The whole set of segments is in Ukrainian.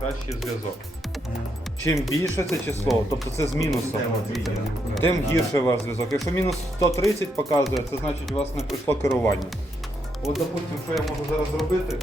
кращий зв'язок. Чим більше це число, тобто це з мінусом, тим гірше ваш зв'язок. Якщо мінус 130 показує, це значить у вас не прийшло керування. От, допустимо, що я можу зараз зробити.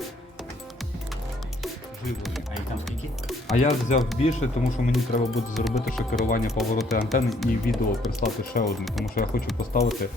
А їх там скільки? А я взяв більше, тому що мені треба буде зробити ще керування повороти антени і відео прислати ще одне, тому що я хочу поставити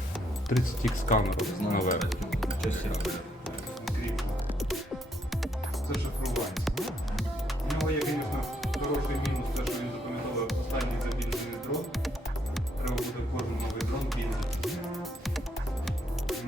30х камеру наверх.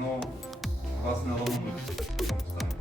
Ну, вас не стані.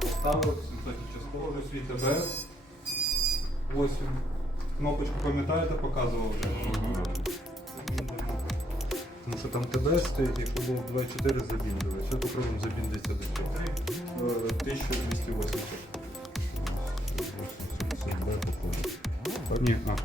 Поставив 700 частково, АБС. Ось він. Кнопочку пам'ятаєте, показував вже. Тому що там ТБ стоїть, якщо було 2.4 забіндили. Зараз попробуємо забіндитися до 1280. Ні, а.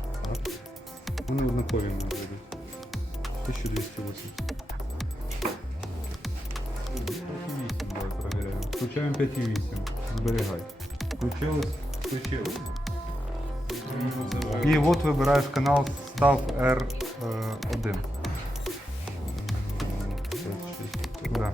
Вони однакові мені будуть. 1280. Включаємо 5,8. Зберігай. Включилось? Включилось. І от вибираєш канал став R1. Да.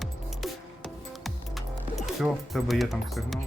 Все, в тебе є там сигнал.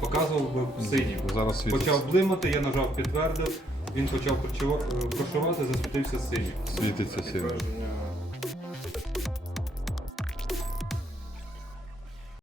Показував би синій. Зараз світиться. Почав блимати, я нажав підтвердив, він почав е, прошивати, засвітився синій. Світиться сильно.